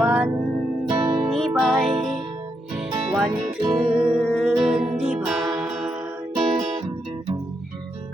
วันนี้ไป วันคืนที่ผ่าน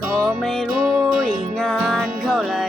ก็ไม่รู้อีกนานเท่าไหร่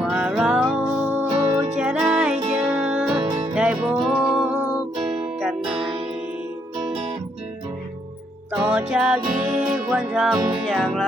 ว่าเราจะได้เจอได้พบกันใหม่ต่อจากนี้ควรทำอย่างไร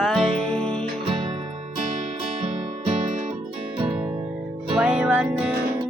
ไว้วันหนึ่ง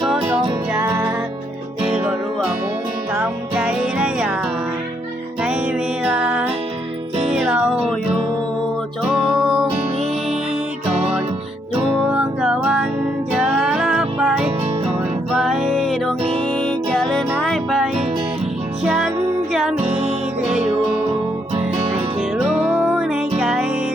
ก็ต้องจาก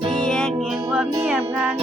เสียงแห่งความเงียบงัน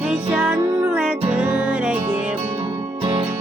ให้ฉันและเธอได้เก็บ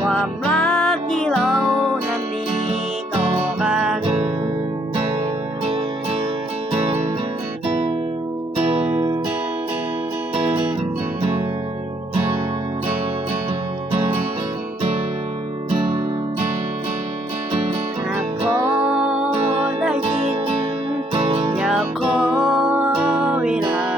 ความรักที่รอ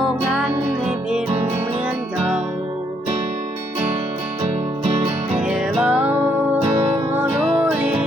อยู่ตรงนั้นให้เป็นเหมือนเก่าแต่เรารู้ดี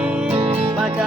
ว่าจ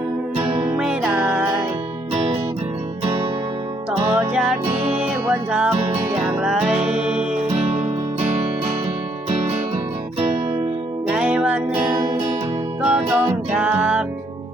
ำไม่ได้ ต่อจากนี้ควรทำอย่างไร ในวันหนึ่งก็ต้องจาก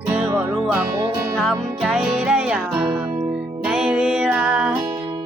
คือก็รู้ว่าคงทำใจได้ยาก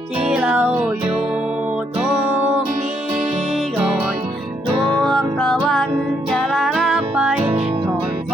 ที่เราอยู่ตรงนี้ก่อน ดวงตะวันจะลาลับไปก่อนไฟ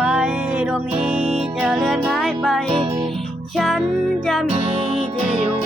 ดวงนี้จะเลือนหายไป ฉันจะมีเธออยู่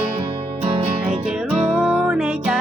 ให้เธอรู้ในใจ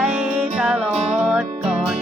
ตลอดก่อน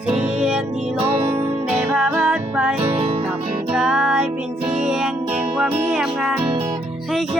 เสียงที่ลมได้พาพัดไปกลับกลายเป็นเสียงแห่งความเงียบงันให้ฉัน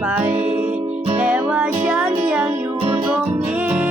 ไป แต่ว่าฉันยังอยู่ตรงนี้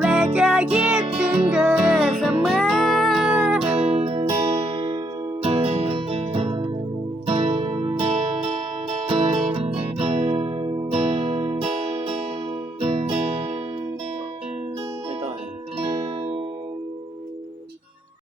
และจะคิดถึงเธอ